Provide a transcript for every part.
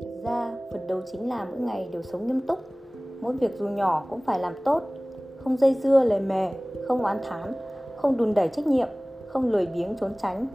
Thật ra, phần đầu chính là mỗi ngày đều sống nghiêm túc. Mỗi việc dù nhỏ cũng phải làm tốt, không dây dưa lề mề, không oán thán, không đùn đẩy trách nhiệm, không lười biếng trốn tránh.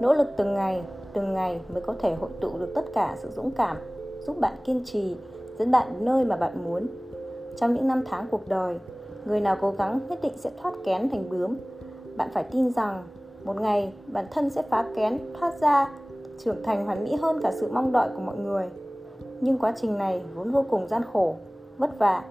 Nỗ lực từng ngày, từng ngày mới có thể hội tụ được tất cả sự dũng cảm, giúp bạn kiên trì, dẫn bạn đến nơi mà bạn muốn. Trong những năm tháng cuộc đời, người nào cố gắng nhất định sẽ thoát kén thành bướm. Bạn phải tin rằng một ngày bản thân sẽ phá kén, thoát ra, trưởng thành hoàn mỹ hơn cả sự mong đợi của mọi người. Nhưng quá trình này vốn vô cùng gian khổ, vất vả,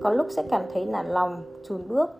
có lúc sẽ cảm thấy nản lòng, chùn bước.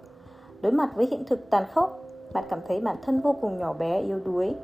Đối mặt với hiện thực tàn khốc, bạn cảm thấy bản thân vô cùng nhỏ bé, yếu đuối.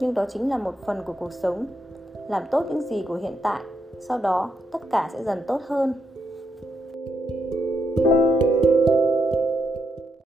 Nhưng đó chính là một phần của cuộc sống. Làm tốt những gì của hiện tại, sau đó tất cả sẽ dần tốt hơn.